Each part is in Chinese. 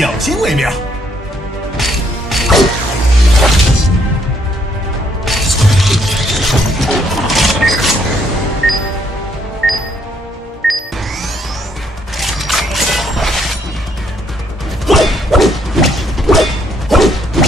小心为妙。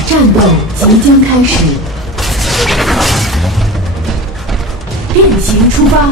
战斗即将开始，变形出发。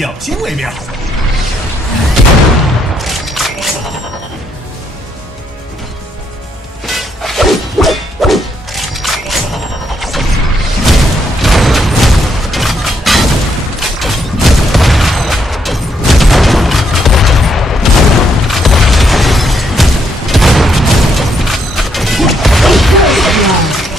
小心为妙。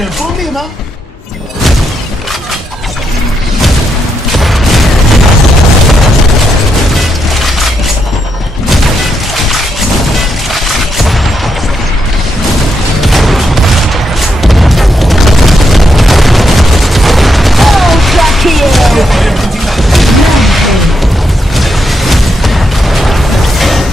忍蜂蜜吗？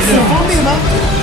很方便吗？